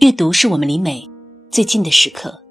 阅读是我们离美最近的时刻。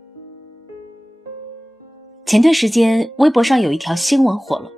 前段时间，微博上有一条新闻火了，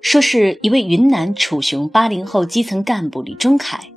说是一位云南楚雄八零后基层干部李忠凯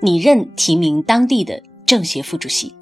拟任提名当地的政协副主席。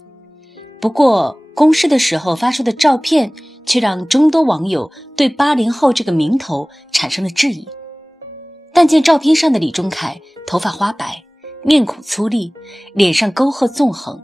不过，公示的时候发出的照片却让众多网友对八零后这个名头产生了质疑。但见照片上的李忠凯，头发花白。面孔粗粝，脸上沟壑纵横，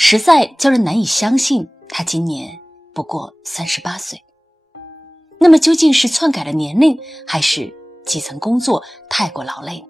实在叫人难以相信他今年不过三十八岁。那么究竟是篡改了年龄，还是基层工作太过劳累？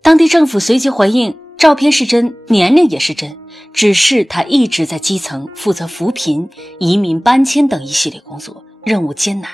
当地政府随即回应：照片是真，年龄也是真，只是他一直在基层负责扶贫、移民搬迁等一系列工作，任务艰难。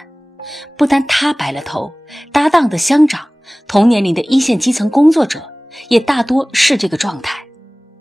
不单他白了头，搭档的乡长、同年龄的一线基层工作者。也大多是这个状态，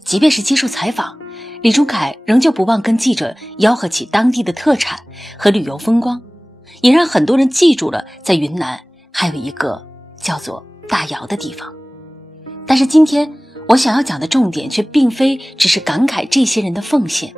即便是接受采访，李忠凯仍旧不忘跟记者吆喝起当地的特产和旅游风光，也让很多人记住了在云南还有一个叫做大窑的地方。但是今天我想要讲的重点却并非只是感慨这些人的奉献，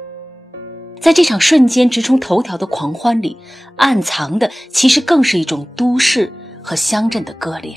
在这场瞬间直冲头条的狂欢里，暗藏的其实更是一种都市和乡镇的割裂。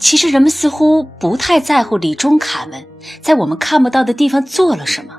其实人们似乎不太在乎李忠凯们在我们看不到的地方做了什么，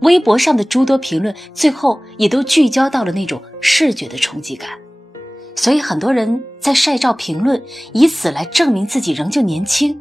微博上的诸多评论最后也都聚焦到了那种视觉的冲击感，所以很多人在晒照评论，以此来证明自己仍旧年轻。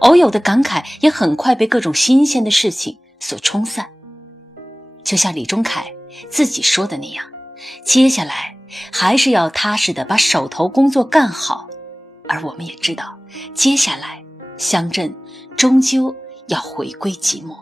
偶有的感慨也很快被各种新鲜的事情所冲散，就像李钟凯自己说的那样，接下来还是要踏实的把手头工作干好。而我们也知道，接下来乡镇终究要回归寂寞。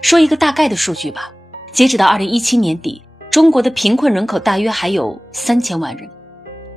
说一个大概的数据吧，截止到二零一七年底，中国的贫困人口大约还有三千万人，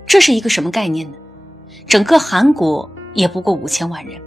这是一个什么概念呢？整个韩国也不过五千万人，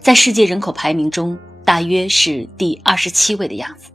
在世界人口排名中大约是第二十七位的样子。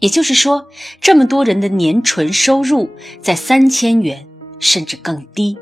也就是说，这么多人的年纯收入在三千元甚至更低。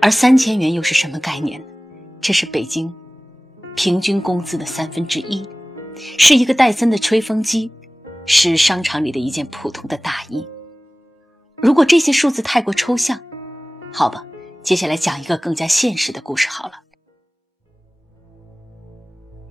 而三千元又是什么概念呢？这是北京平均工资的三分之一，是一个戴森的吹风机，是商场里的一件普通的大衣。如果这些数字太过抽象，好吧，接下来讲一个更加现实的故事好了。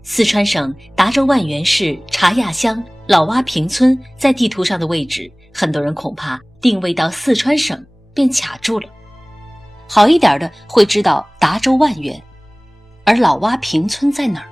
四川省达州万源市茶亚乡老洼坪村在地图上的位置，很多人恐怕定位到四川省便卡住了。好一点的会知道达州万源，而老洼坪村在哪儿？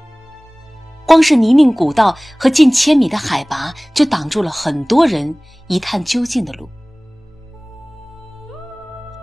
光是泥泞古道和近千米的海拔就挡住了很多人一探究竟的路，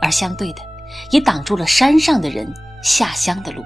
而相对的，也挡住了山上的人下乡的路。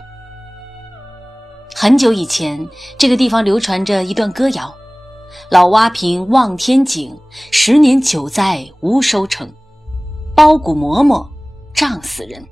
很久以前，这个地方流传着一段歌谣：“老洼坪望天井，十年九载无收成，包谷馍馍。”胀死人！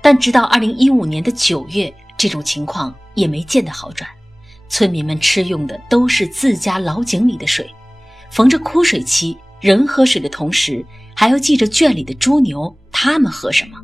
但直到二零一五年的九月，这种情况也没见得好转。村民们吃用的都是自家老井里的水，逢着枯水期，人喝水的同时，还要记着圈里的猪牛，他们喝什么？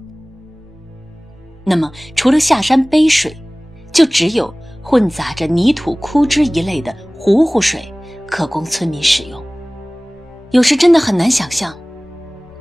那么，除了下山背水，就只有混杂着泥土、枯枝一类的糊糊水可供村民使用。有时真的很难想象。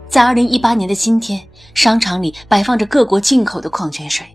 在二零一八年的今天，商场里摆放着各国进口的矿泉水，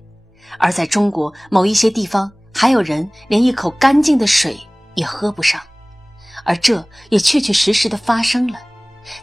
而在中国某一些地方，还有人连一口干净的水也喝不上，而这也确确实实的发生了。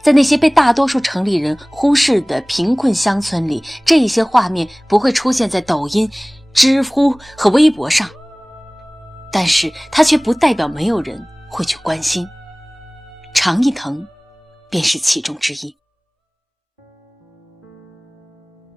在那些被大多数城里人忽视的贫困乡村里，这些画面不会出现在抖音、知乎和微博上，但是它却不代表没有人会去关心。常一腾，便是其中之一。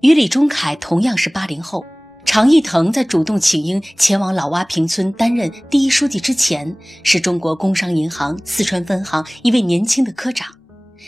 与李忠凯同样是八零后，常义腾在主动请缨前往老洼坪村担任第一书记之前，是中国工商银行四川分行一位年轻的科长。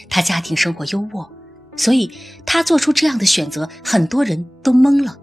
他家庭生活优渥，所以他做出这样的选择，很多人都懵了。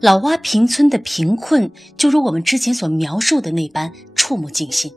老洼坪村的贫困，就如我们之前所描述的那般触目惊心。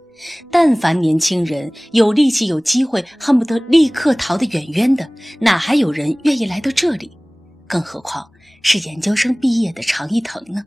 但凡年轻人有力气、有机会，恨不得立刻逃得远远的，哪还有人愿意来到这里？更何况是研究生毕业的常一腾呢？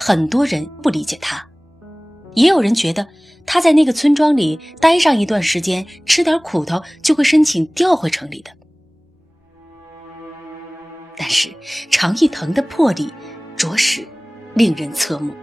很多人不理解他，也有人觉得他在那个村庄里待上一段时间，吃点苦头，就会申请调回城里的。但是常义腾的魄力，着实令人侧目。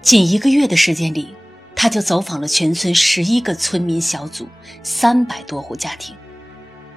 仅一个月的时间里，他就走访了全村十一个村民小组，三百多户家庭。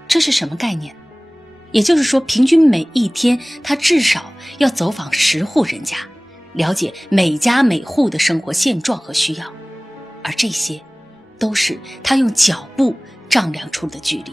这是什么概念？也就是说，平均每一天，他至少要走访十户人家。了解每家每户的生活现状和需要，而这些，都是他用脚步丈量出的距离。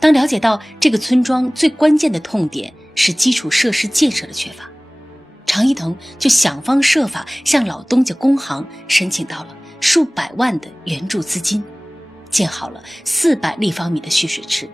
当了解到这个村庄最关键的痛点是基础设施建设的缺乏，常一腾就想方设法向老东家工行申请到了数百万的援助资金，建好了四百立方米的蓄水池，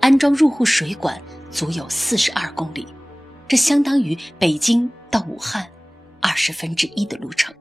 安装入户水管，足有四十二公里，这相当于北京。到武汉，二十分之一的路程。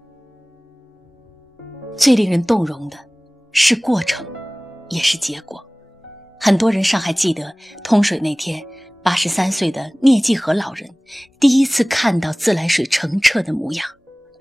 最令人动容的是过程，也是结果。很多人尚还记得通水那天，八十三岁的聂继和老人第一次看到自来水澄澈的模样，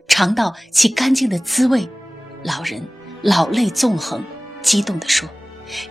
尝到其干净的滋味，老人老泪纵横，激动地说：“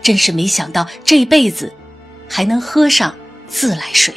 真是没想到这辈子还能喝上自来水。”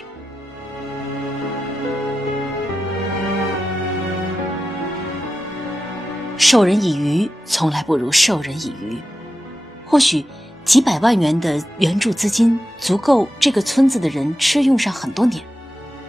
授人以鱼，从来不如授人以渔。或许几百万元的援助资金足够这个村子的人吃用上很多年，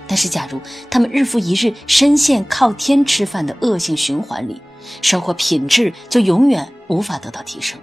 但是假如他们日复一日深陷靠天吃饭的恶性循环里，生活品质就永远无法得到提升。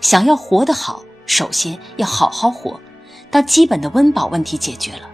想要活得好，首先要好好活。当基本的温饱问题解决了，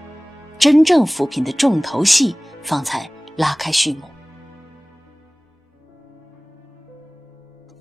真正扶贫的重头戏方才拉开序幕。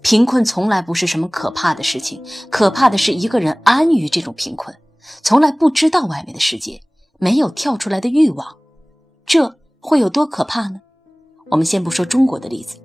贫困从来不是什么可怕的事情，可怕的是一个人安于这种贫困，从来不知道外面的世界，没有跳出来的欲望，这会有多可怕呢？我们先不说中国的例子，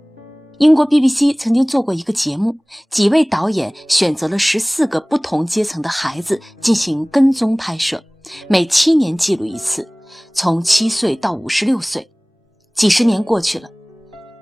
英国 BBC 曾经做过一个节目，几位导演选择了十四个不同阶层的孩子进行跟踪拍摄，每七年记录一次，从七岁到五十六岁，几十年过去了，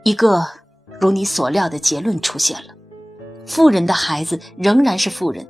一个。如你所料的结论出现了，富人的孩子仍然是富人，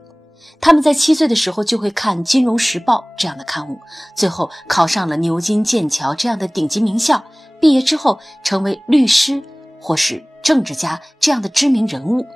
他们在七岁的时候就会看《金融时报》这样的刊物，最后考上了牛津、剑桥这样的顶级名校，毕业之后成为律师或是政治家这样的知名人物。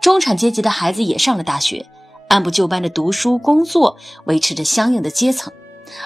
中产阶级的孩子也上了大学，按部就班的读书、工作，维持着相应的阶层，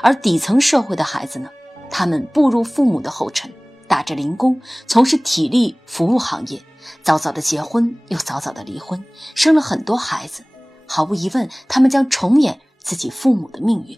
而底层社会的孩子呢，他们步入父母的后尘。打着零工，从事体力服务行业，早早的结婚，又早早的离婚，生了很多孩子。毫无疑问，他们将重演自己父母的命运。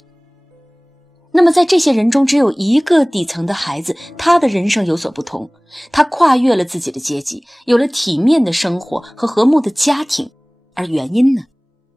那么，在这些人中，只有一个底层的孩子，他的人生有所不同，他跨越了自己的阶级，有了体面的生活和和睦的家庭。而原因呢？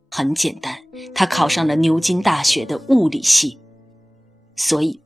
很简单，他考上了牛津大学的物理系。所以，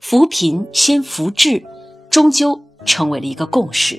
扶贫先扶志。终究成为了一个共识。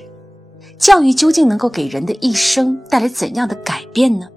教育究竟能够给人的一生带来怎样的改变呢？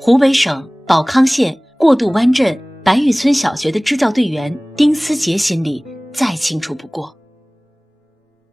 湖北省保康县过渡湾镇白玉村小学的支教队员丁思杰心里再清楚不过。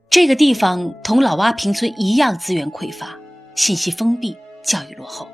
这个地方同老洼坪村一样，资源匮乏，信息封闭，教育落后。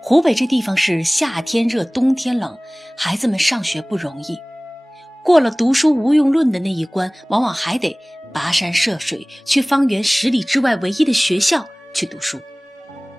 湖北这地方是夏天热，冬天冷，孩子们上学不容易。过了读书无用论的那一关，往往还得跋山涉水去方圆十里之外唯一的学校去读书。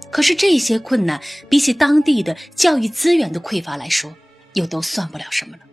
可是这些困难比起当地的教育资源的匮乏来说，又都算不了什么了。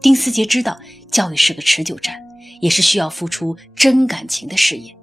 丁思杰知道，教育是个持久战，也是需要付出真感情的事业，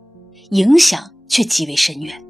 影响却极为深远。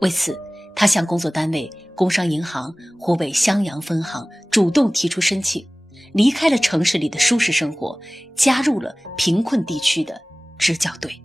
为此，他向工作单位。工商银行湖北襄阳分行主动提出申请，离开了城市里的舒适生活，加入了贫困地区的支教队。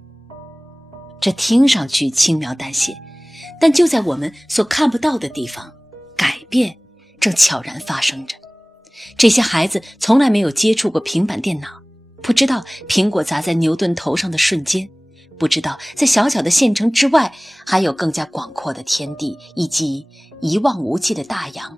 这听上去轻描淡写，但就在我们所看不到的地方，改变正悄然发生着。这些孩子从来没有接触过平板电脑，不知道苹果砸在牛顿头上的瞬间。不知道，在小小的县城之外，还有更加广阔的天地以及一望无际的大洋；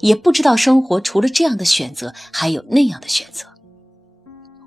也不知道生活除了这样的选择，还有那样的选择。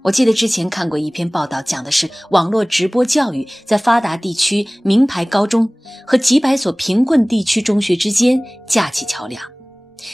我记得之前看过一篇报道，讲的是网络直播教育在发达地区名牌高中和几百所贫困地区中学之间架起桥梁，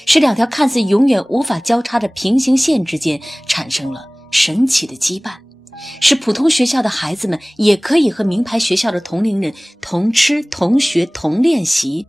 使两条看似永远无法交叉的平行线之间产生了神奇的羁绊，使普通学校的孩子们也可以和名牌学校的同龄人同吃同学同练习。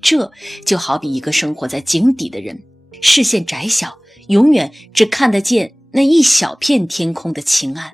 这就好比一个生活在井底的人，视线窄小，永远只看得见。那一小片天空的晴暗，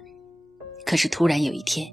可是突然有一天，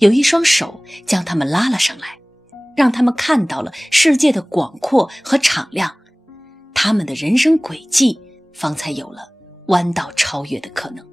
有一双手将他们拉了上来，让他们看到了世界的广阔和敞亮，他们的人生轨迹方才有了弯道超越的可能。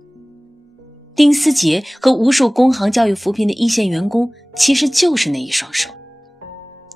丁思杰和无数工行教育扶贫的一线员工，其实就是那一双手，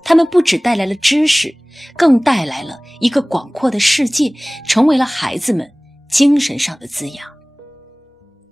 他们不只带来了知识，更带来了一个广阔的世界，成为了孩子们精神上的滋养。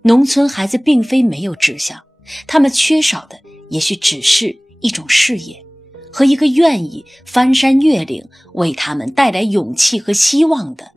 农村孩子并非没有志向，他们缺少的也许只是一种视野，和一个愿意翻山越岭为他们带来勇气和希望的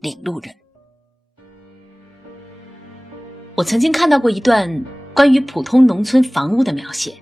领路人。我曾经看到过一段关于普通农村房屋的描写，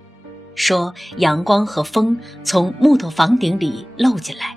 说阳光和风从木头房顶里漏进来，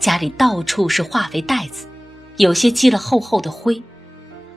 家里到处是化肥袋子，有些积了厚厚的灰。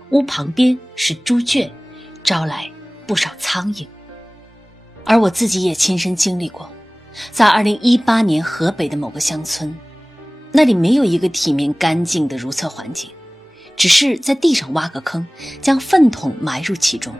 屋旁边是猪圈，招来不少苍蝇。而我自己也亲身经历过，在二零一八年河北的某个乡村，那里没有一个体面干净的如厕环境，只是在地上挖个坑，将粪桶埋入其中。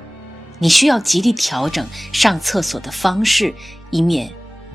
你需要极力调整上厕所的方式，以免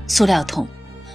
塑料桶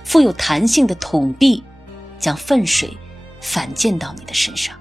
富有弹性的桶壁将粪水反溅到你的身上。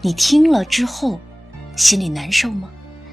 你听了之后，心里难受吗？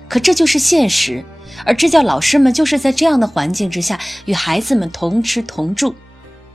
可这就是现实，而支教老师们就是在这样的环境之下与孩子们同吃同住。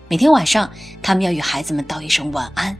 每天晚上，他们要与孩子们道一声晚安，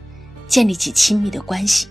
建立起亲密的关系。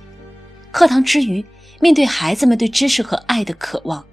课堂之余，面对孩子们对知识和爱的渴望，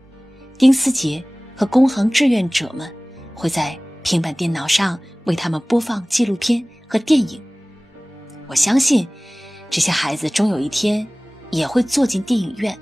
丁思杰和工行志愿者们会在平板电脑上为他们播放纪录片和电影。我相信，这些孩子终有一天。也会坐进电影院，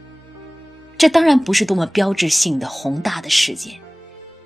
这当然不是多么标志性的宏大的事件，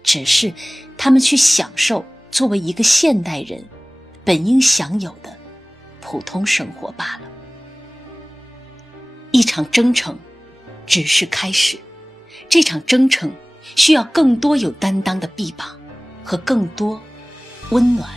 只是他们去享受作为一个现代人本应享有的普通生活罢了。一场征程只是开始，这场征程需要更多有担当的臂膀和更多温暖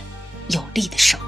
有力的手。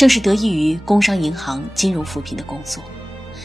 正是得益于工商银行金融扶贫的工作，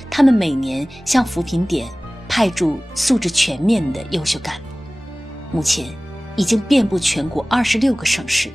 他们每年向扶贫点派驻素质全面的优秀干部，目前已经遍布全国二十六个省市。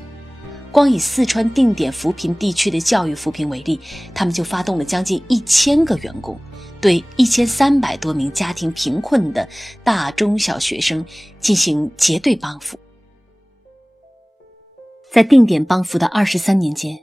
光以四川定点扶贫地区的教育扶贫为例，他们就发动了将近一千个员工，对一千三百多名家庭贫困的大中小学生进行结对帮扶。在定点帮扶的二十三年间。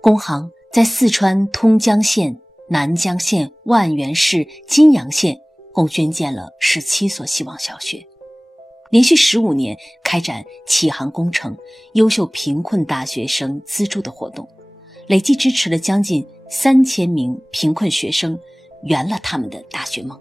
工行在四川通江县、南江县、万源市、金阳县共捐建了十七所希望小学，连续十五年开展启航工程、优秀贫困大学生资助的活动，累计支持了将近三千名贫困学生圆了他们的大学梦。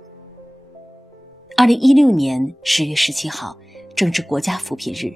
二零一六年十月十七号，正值国家扶贫日，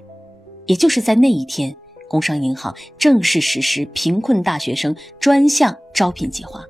也就是在那一天。工商银行正式实施贫困大学生专项招聘计划，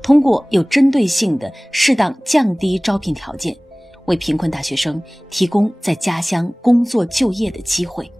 通过有针对性的适当降低招聘条件，为贫困大学生提供在家乡工作就业的机会。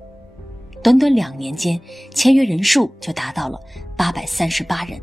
短短两年间，签约人数就达到了八百三十八人。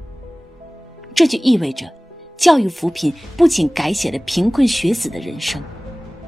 这就意味着，教育扶贫不仅改写了贫困学子的人生，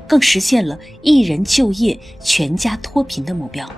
更实现了一人就业、全家脱贫的目标。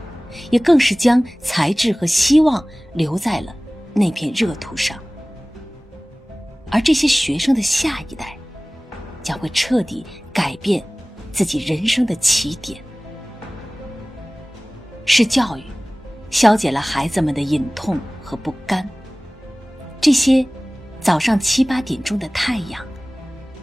也更是将才智和希望留在了那片热土上，而这些学生的下一代将会彻底改变自己人生的起点。是教育消解了孩子们的隐痛和不甘，这些早上七八点钟的太阳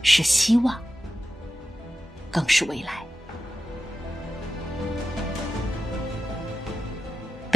是希望，更是未来。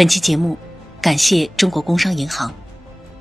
本期节目，感谢中国工商银行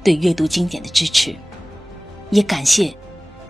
对阅读经典的支持。也感谢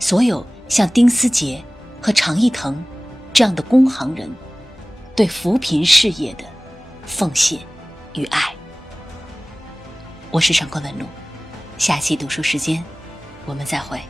所有像丁思杰和常义腾这样的工行人对扶贫事业的奉献与爱。我是上官文露，下期读书时间，我们再会。